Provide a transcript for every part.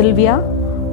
Sylvia,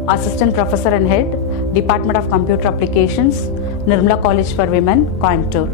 Assistant Professor and Head, Department of Computer Applications, Nirmala College for Women, Coimbatore.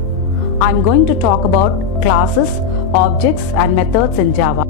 I'm going to talk about classes, objects, and methods in Java.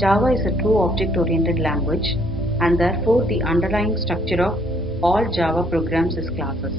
Java is a true object oriented language and therefore the underlying structure of all Java programs is classes.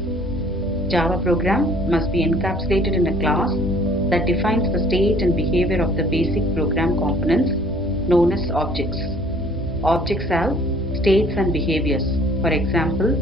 Java program must be encapsulated in a class that defines the state and behavior of the basic program components known as objects. Objects have states and behaviors. For example,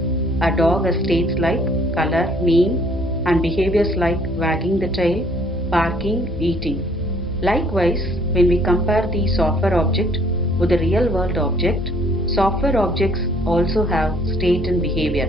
a dog has states like color, name, and behaviors like wagging the tail, barking, eating. Likewise, when we compare the software object with the real world object, software objects also have state and behavior.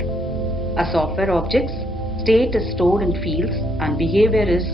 A software object's state is stored in fields and behavior is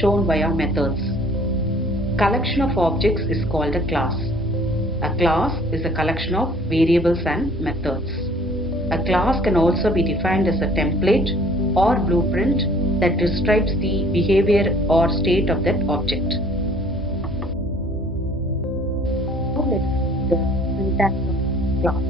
shown via methods. Collection of objects is called a class. A class is a collection of variables and methods. A class can also be defined as a template or blueprint that describes the behavior or state of that object. Class.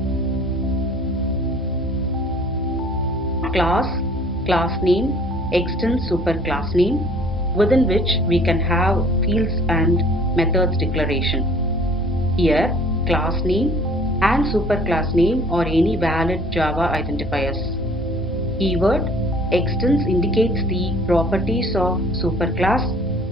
Class, class name, extends superclass name, within which we can have fields and methods declaration. Here, class name and superclass name are any valid Java identifiers. Keyword extends indicates the properties of superclass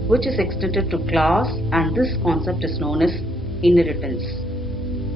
which is extended to class and this concept is known as inheritance.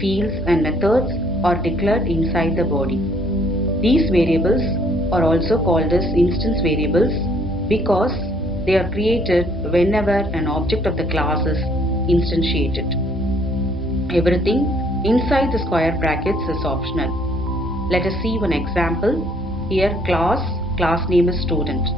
Fields and methods are declared inside the body. These variables are also called as instance variables because they are created whenever an object of the class is instantiated. Everything inside the square brackets is optional. Let us see one example. Here class, class name is student.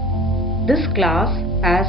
This class has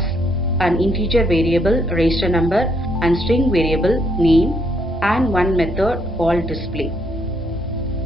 an integer variable register number and string variable name and one method called display.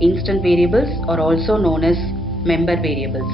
Instance variables are also known as member variables.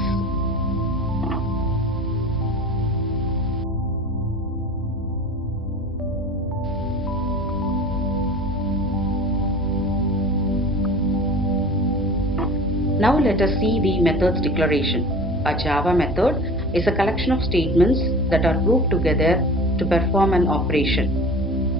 Now let us see the methods declaration. A Java method is a collection of statements that are grouped together to perform an operation.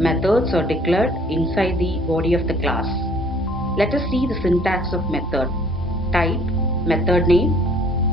Methods are declared inside the body of the class. Let us see the syntax of method. Type, method name,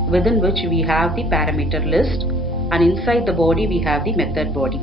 within which we have the parameter list and inside the body we have the method body.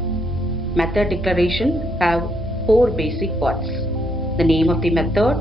Method declaration have four basic parts. The name of the method,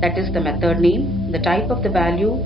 that is the method name, the type of the value,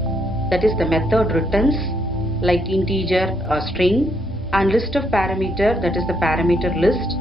that is the method returns like integer or string and list of parameter that is the parameter list.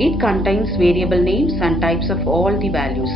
It contains variable names and types of all the values.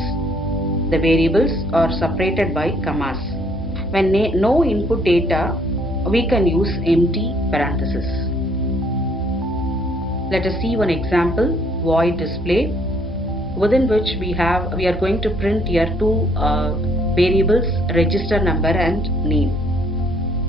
The variables are separated by commas. When no input data, we can use empty parenthesis. Let us see one example, void display, within which we have, we are going to print here two uh, variables, register number and name.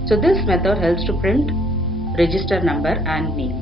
So this method helps to print register number and name.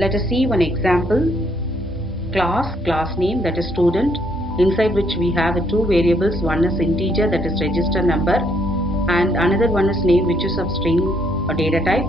Let us see one example. Class, class name that is student inside which we have two variables. One is integer that is register number and another one is name which is of string or data type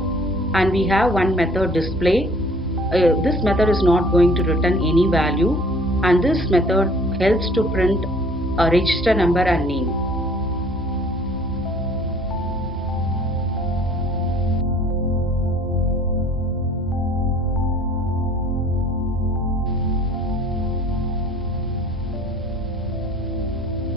and we have one method display. Uh, this method is not going to return any value and this method helps to print a register number and name.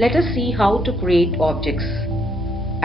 Let us see how to create objects.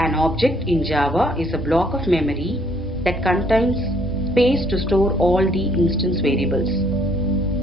An object in Java is a block of memory that contains space to store all the instance variables.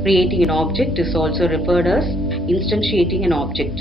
Creating an object is also referred as instantiating an object.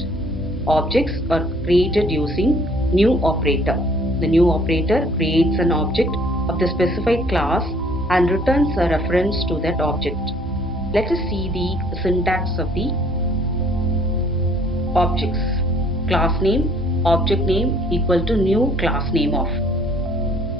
Objects are created using new operator. The new operator creates an object of the specified class and returns a reference to that object. let us see the syntax of the objects class name object name equal to new class name of.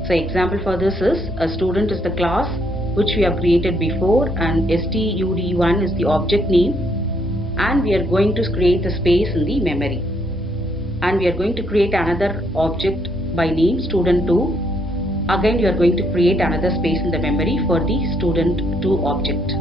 So example for this is a student is the class which we have created before and stud1 is the object name and we are going to create a space in the memory. And we are going to create another object by name student2 again you are going to create another space in the memory for the student2 object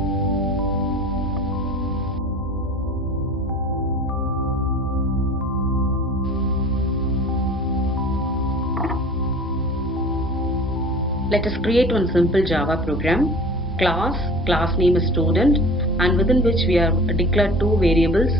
Let us create one simple Java program. Class, class name is student and within which we have declared two variables.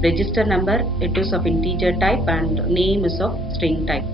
Register number, it is of integer type and name is of string type.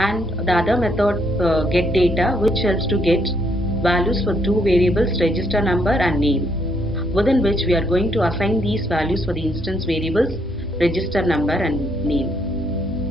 And the other method uh, get data which helps to get values for two variables register number and name within which we are going to assign these values for the instance variables register number and name.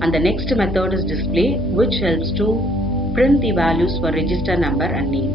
And the next method is display which helps to print the values for register number and name.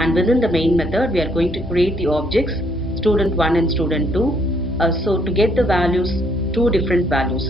And within the main method, we are going to create the objects student1 and student2. Uh, so to get the values, two different values.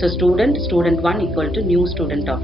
So student, student1 equal to new student of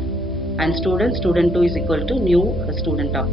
and student, student2 is equal to new student of.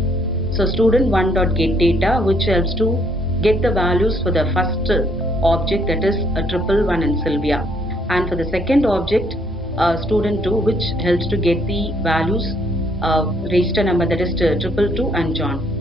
So student1 dot get data which helps to get the values for the first object that is a triple one and Sylvia and for the second object uh, student2 which helps to get the values register number that is triple two and John.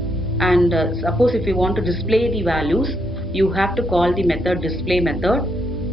And uh, suppose if you want to display the values, you have to call the method display method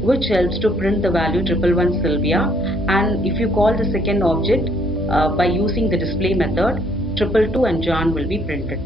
which helps to print the value triple one Sylvia. And if you call the second object uh, by using the display method, triple two and John will be printed.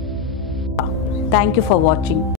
Thank you for watching.